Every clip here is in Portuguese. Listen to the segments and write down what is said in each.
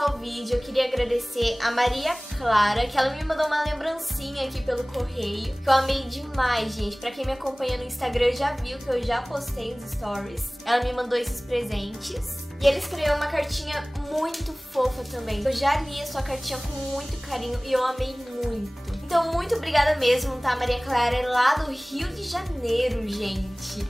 começar o vídeo, eu queria agradecer a Maria Clara, que ela me mandou uma lembrancinha aqui pelo correio, que eu amei demais, gente. Pra quem me acompanha no Instagram já viu que eu já postei os stories. Ela me mandou esses presentes. E ele escreveu uma cartinha muito fofa também. Eu já li a sua cartinha com muito carinho e eu amei muito. Então, muito obrigada mesmo, tá? Maria Clara é lá do Rio de Janeiro, gente.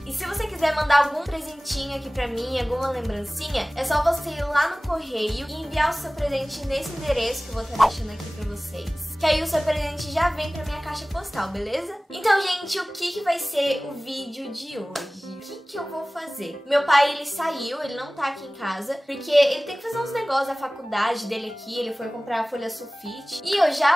E se você quiser mandar algum presentinho aqui pra mim, alguma lembrancinha, é só você ir lá no correio e enviar o seu presente nesse endereço que eu vou estar deixando aqui pra vocês. Que aí o seu presente já vem pra minha caixa postal, beleza? Então, gente, o que, que vai ser o vídeo de hoje? Que, eu vou fazer? Meu pai, ele saiu, ele não tá aqui em casa, porque ele tem que fazer uns negócios da faculdade dele aqui, ele foi comprar a folha sulfite. E eu já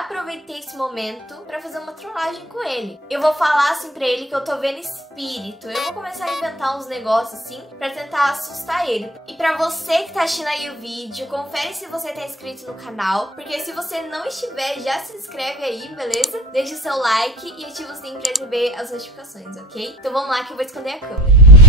aproveitei esse momento momento para fazer uma trollagem com ele. Eu vou falar assim pra ele que eu tô vendo espírito. Eu vou começar a inventar uns negócios assim para tentar assustar ele. E para você que tá assistindo aí o vídeo, confere se você tá inscrito no canal, porque se você não estiver, já se inscreve aí, beleza? Deixa o seu like e ativa o sininho pra receber as notificações, ok? Então vamos lá que eu vou esconder a câmera.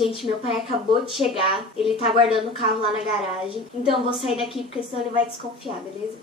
Gente, meu pai acabou de chegar, ele tá guardando o carro lá na garagem. Então eu vou sair daqui porque senão ele vai desconfiar, beleza?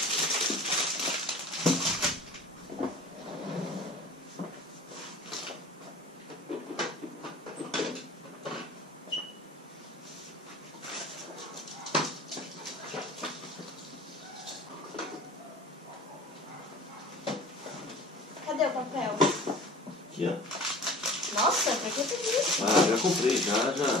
Aqui, ó. Nossa, pra que tem isso? Ah, já comprei, já, já,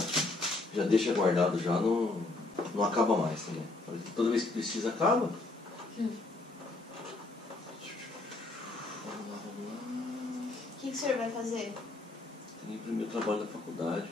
já deixa guardado, já não, não acaba mais também. Toda vez que precisa, acaba. Hum. Vamos lá, vamos lá. O que, que o senhor vai fazer? Tem que imprimir o trabalho da faculdade.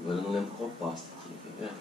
Agora eu não lembro qual pasta aqui, quer ver?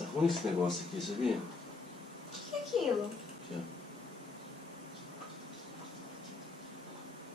É ruim esse negócio aqui, sabia? aquilo? Aqui, ó.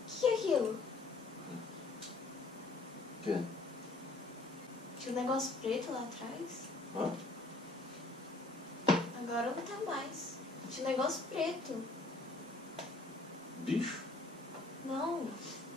O que, que é aquilo? O quê? Tinha um negócio preto lá atrás. Hã? Agora não tá mais. Tinha um negócio preto. Bicho? Não,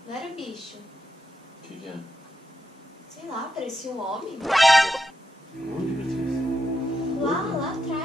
não era bicho. O que, que é? Sei lá, parecia um homem. Onde? Lá, lá atrás.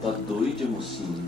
Tá doido, mocinho?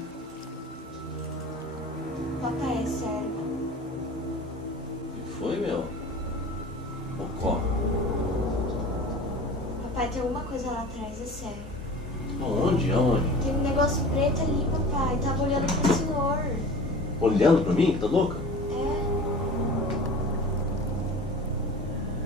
Papai, é sério. O que foi, meu? Bocó. Papai, tem alguma coisa lá atrás, é sério. Aonde? Aonde? Tem um negócio preto ali, papai. Tava olhando pro senhor. Olhando pra mim? Tá louca? É.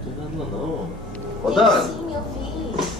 Não tem nada lá não. Ô, Dani, sim, eu vi.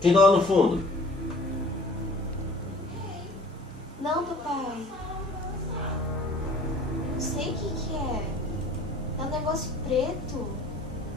Quem tá lá no fundo? Não, papai. Não sei o que que é. É um negócio preto.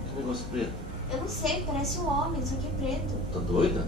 Que negócio preto? Eu não sei, parece um homem, só que é preto. Tá doida?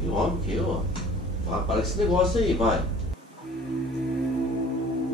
Que homem que eu, ó. Vai, para com esse negócio aí, vai.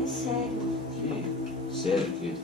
É sério. Que sério que.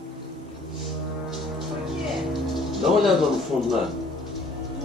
Por quê? Dá uma olhada lá no fundo lá.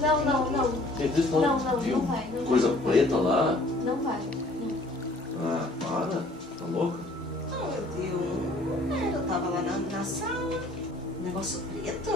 Não, não, não. Beatriz Não, falando, não, viu? não vai, não Coisa vai. preta lá. Não vai. Não. Ah, para. Tá louca? Não, eu um. É, eu tava lá na, na sala. Um negócio preto.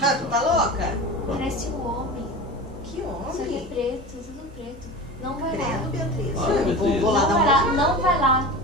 Ah, tu tá louca? Parece um homem. Que Só que é homem. preto, tudo preto. Não vai Credo, lá. Beatriz. Para, Eu Beatriz. Vou, vou lá Não dar vai uma. lá, não vai lá.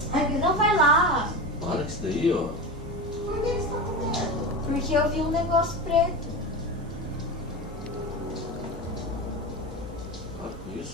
Não vai lá. Para com isso daí, ó. Por que você tá com medo? Porque eu vi um negócio preto.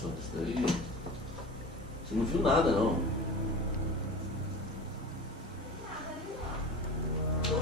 Com isso, daí. Você não viu nada, não.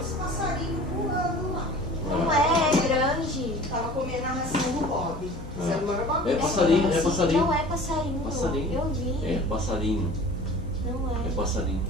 Os passarinhos pulando lá. Não é, é grande. Tava comendo a ração do Bob. Maior É bagunça. passarinho, é passarinho. Não é passarinho. Passarinho. Eu vi. É, passarinho. Não É é. passarinho.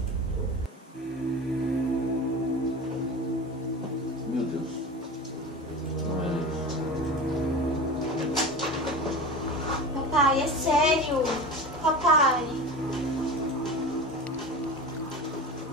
Papai.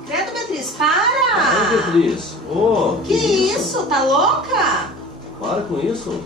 Credo, Beatriz, Para, para! Beatriz. Ô, Que isso? Tá louca? Para com isso.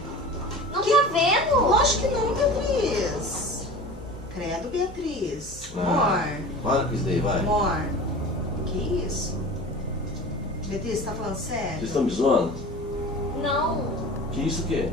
Não tá vendo? Lógico que não, Beatriz. Credo, Beatriz. Ah. Para com isso daí, vai. Amor. Amor. Que isso? Beatriz, você tá falando Vocês sério? estão me zoando? Não. Que isso que é?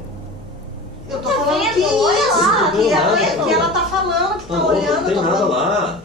Eu tô Tá falando vendo? que Olha isso. lá, que, tá ela, vendo? que ela tá falando, que tá, Tá olhando. não tem tô nada falando- lá.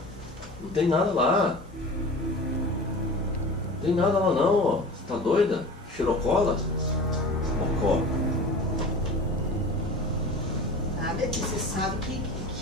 Não tem nada lá. Não tem nada lá não, ó. Você tá doida? Xirocola? Mocó. Ah, Beatriz, você sabe que,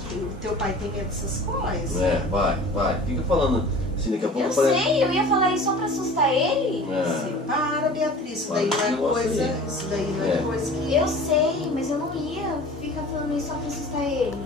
que o teu pai tem medo dessas coisas. É, vai, vai. Fica falando assim, daqui a pouco Eu aparece- sei, eu ia falar isso só pra assustar ele. É. Beatriz. Isso daí não é coisa. aí. Isso daí não é, É. coisa que. Eu sei, mas eu não ia ficar falando isso só pra assustar ele.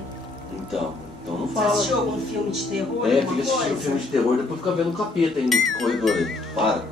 Então, então não Você fala. assistiu algum filme de terror? É, fica assistindo coisa? filme de terror, depois fica vendo capeta aí no corredor aí. Para.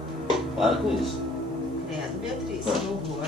Para com isso. Credo, Beatriz, Ah. que horror.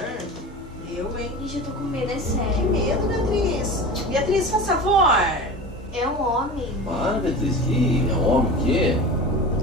Eu, hein? Gente, eu tô com medo, é Que sério. medo, Beatriz. Beatriz, faz favor. É um homem. Para, Beatriz. Que é homem, o quê?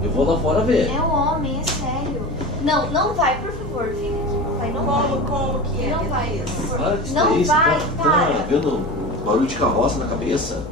Eu vou lá fora ver. É um homem, é sério. Não, não vai, por favor. Fica aqui, papai. Não vai. Como, como que é, Não vai, por favor. Não vai, tá, para. tá vendo barulho de carroça na cabeça?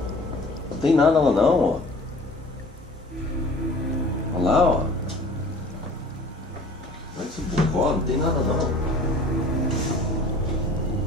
Não tem nada lá não, ó. Olha lá, ó. Olha esse bocó, não tem nada não.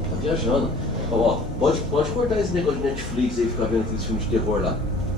Tá viajando. Ó, ó, pode, pode cortar esse negócio de Netflix aí, ficar vendo aqueles filmes de terror lá.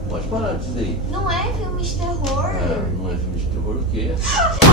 Pode parar disso daí. Não é filme de terror. É, não é filme de terror o quê?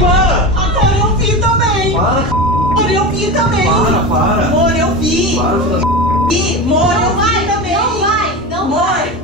Para! Agora eu vi também! Para, Amor, eu vi também! para, para! Amor, eu vi! Para, filha da Vi! Amor, eu vi também! não vai, não Amor! vai.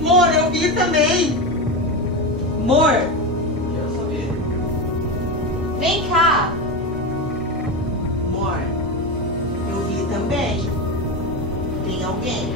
Amor, eu vi também! Amor! Quero saber. Vem cá. Amor, eu vi também. Tem alguém?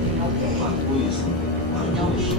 Tem alguém? Tem alguém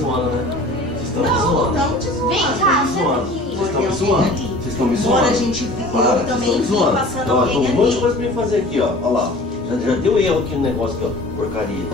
zoando, né? Vocês estão me Não, zoando. te zoando. Vem cá, Vocês estão me zoando. Vocês estão me zoando. Vocês estão me zoando. a gente viu, Para, também me zoando. passando Ó, alguém tem um monte de coisa pra mim fazer aqui, ó. Olha lá. Já, já deu erro aqui no negócio aqui, ó. Porcaria.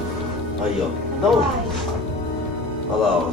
Aí, ó. Não. Olha lá, ó.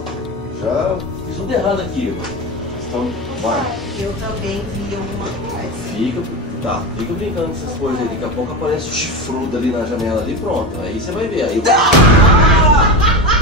Já fiz tudo errado aqui. Vocês estão. Vai. Eu também vi alguma coisa. Fica. Tá, fica brincando com essas coisas aí. Daqui a pouco aparece o chifrudo ali na janela ali, pronto. Aí você vai ver. Aí. Ah!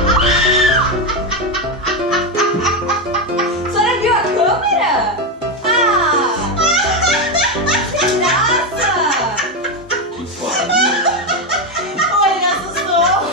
Assustou.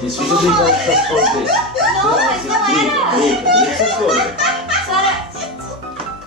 Vocês ficam brincando com essas coisas aí. Não, mas não era. brincam, brincam com essas coisas. A senhora...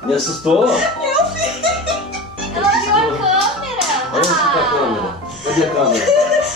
Me assustou? Ela viu a câmera. Onde está a Ah. câmera? Cadê a câmera?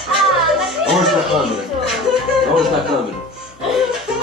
Ah, Onde tá a acredito. Onde está a câmera?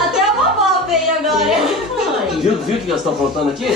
Até a vovó veio agora. Viu, viu o que elas estão aprontando aqui?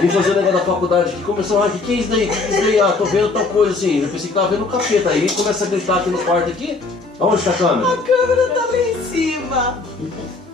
Vim fazer o negócio da faculdade aqui, começou, ah, que, que é isso daí? Que, que é isso daí? Ah, tô vendo tal coisa assim. Eu pensei que tava vendo o capeta. Aí começa a gritar aqui no quarto aqui. Onde está a câmera? A câmera tá lá em cima.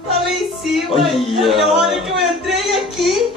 Tá lá em cima. Olha. E a hora que eu entrei aqui,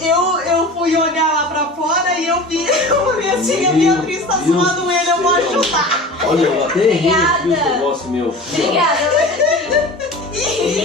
eu, eu fui olhar lá pra fora e eu vi, eu falei assim, a Beatriz tá Deus zoando do ele, eu vou ajudar. Olha, eu até errei aqui o Obrigada. negócio meu. Obrigada.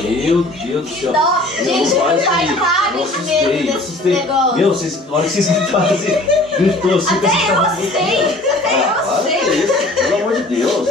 Meu Deus do céu. Dó. Meu, Gente, não faz pai, isso. para Eu de assustei, medo desse assustei. negócio. Meu, vocês, na hora que vocês gritaram assim, gritou assim. Até eu assustei. Até eu para com assustei. isso, pelo amor de Deus.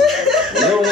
Meu,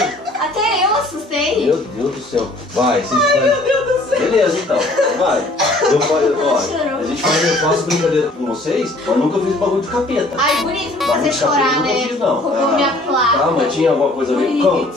Até eu assustei. meu Deus do céu. Vai, vocês Ai, meu Deus do céu. Beleza, então. Vai. Eu, eu, ó, a gente faz, eu faço brincadeira com vocês, mas nunca fiz bagulho de capeta. Ai, bonito Bagulho fazer chorar, né? fiz, não. Roubou Ah, minha placa. Tá, mas tinha alguma coisa a ver com?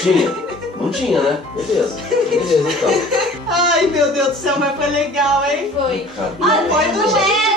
Tinha? Não tinha, né? Beleza. Beleza, então. Ai, meu Deus do céu, mas foi legal, hein? Foi. Ah, foi do jeito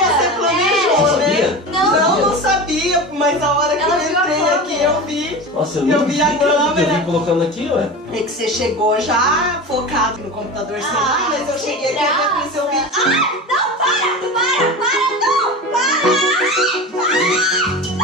né? Sabia? Não. Não, não sabia, mas a hora que Ela eu entrei câmera. aqui, eu vi. Nossa, eu, Eu não vi a que eu- câmera. vim colocando aqui, ué. É que você chegou já focado no computador, lá, Ah, mas eu cheguei aqui e depois eu vi. graça. Ai, não, para, para, para, não, para, ai, para,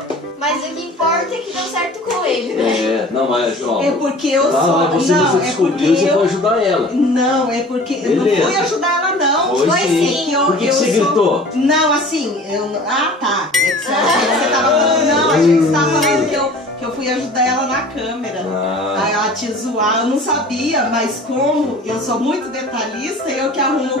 Mas o que importa é que deu certo com ele, né? É, não, mas ó. É porque eu sou. você, não, você é descobriu porque e você eu. foi ajudar ela. Não, é porque eu não Beleza. fui ajudar ela, não. Foi Foi sim. sim. que eu, Por que que eu você sou- gritou? Não, assim, eu. Ah, tá. É que você, que você tava falando. Não, a gente tava falando que eu, que eu fui ajudar ela na câmera. Ah. Aí ela te zoar, eu não sabia, mas como eu sou muito detalhista, eu que arrumo o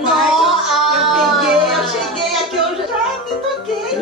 quarto, eu peguei, eu cheguei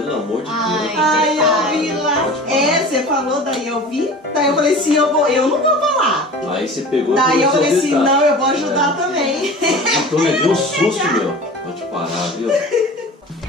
Pelo amor de Ai. Deus. Aí eu vi lá. É, você falou, daí eu vi. Daí eu falei assim, eu, vou, eu não vou falar. Aí você pegou Daí e eu falei assim, não, eu vou ajudar É. também. Então eu levei um susto, meu. Pode parar, viu?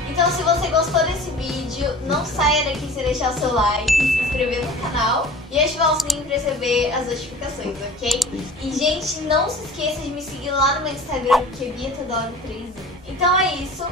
Então, se você gostou desse vídeo, não saia daqui sem deixar o seu like, se inscrever no canal e ativar o sininho para receber as notificações, ok? E, gente, não se esqueça de me seguir lá no meu Instagram, que é Bia Teodoro 3 Então é isso.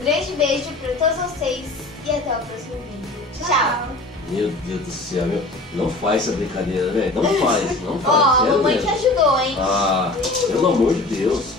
Um grande beijo para todos vocês e até o próximo vídeo. Tchau! Meu Deus do céu, meu. Não faz essa brincadeira, velho. Não faz, não Ó, faz. a sério mamãe que mesmo. ajudou, hein? Ah, pelo amor de Deus.